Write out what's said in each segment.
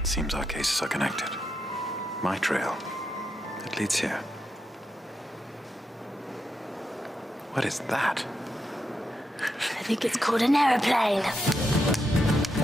It seems our cases are connected. My trail. It leads here. What is that? I think it's called an aeroplane.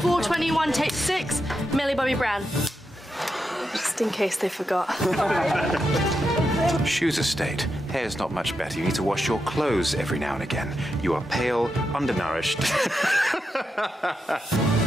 421, take six, Millie Bobby Brown. Just in case they forgot. Shoes estate. Hair's not much better. You need to wash your clothes every now and again. You are pale, undernourished.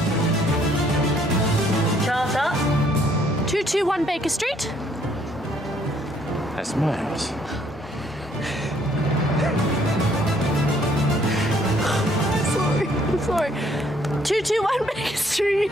Charles up. 221 Baker Street. That's my house. Sorry, I'm sorry. 221 Baker Street.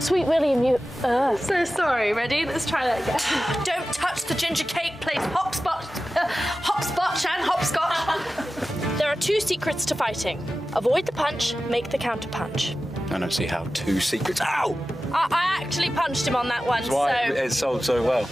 Sweet William, you. Uh. So sorry. Ready? Let's try that again. Don't touch the ginger cake, please. Hopscotch, uh, hopscotch and hopscotch. there are two secrets to fighting. Avoid the punch, make the counter punch. I don't see how two secrets. Ow! I, I actually punched him on that one, That's so... it's sold so well.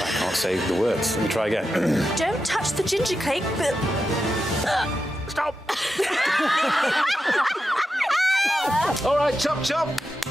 I can't say the words. Let me try again. Don't touch the ginger cake, but... Stop! All right, chop chop.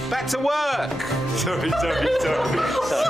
Back to work. Sorry, sorry, sorry. sorry,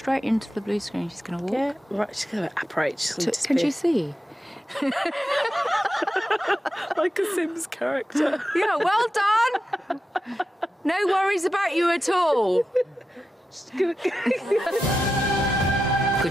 Straight into the blue screen. She's going to walk. Yeah, right. She's going to apparate. She's going to Can you see? like a Sims character? Yeah, well done. No worries about you at all. Good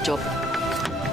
job.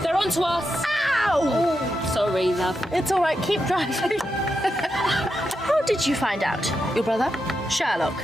They're on to us. Ow! sorry, love. It's all right, keep driving. How did you find out? Your brother? Sherlock.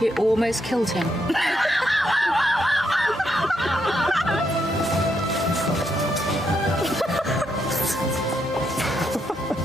He almost killed him.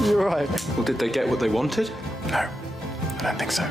You're right. Well, did they get what they wanted? No, I don't think so.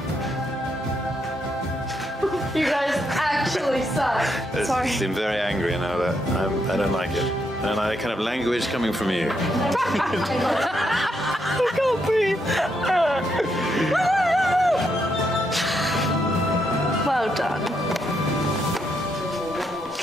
you guys actually suck. It Sorry. seem very angry and know that. Um, I don't like it. And I kind of language coming from you. I can't breathe.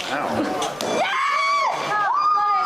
Wow. Yes! Oh.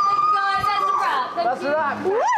Thank you guys. That's a wrap. Thank That's you. a wrap.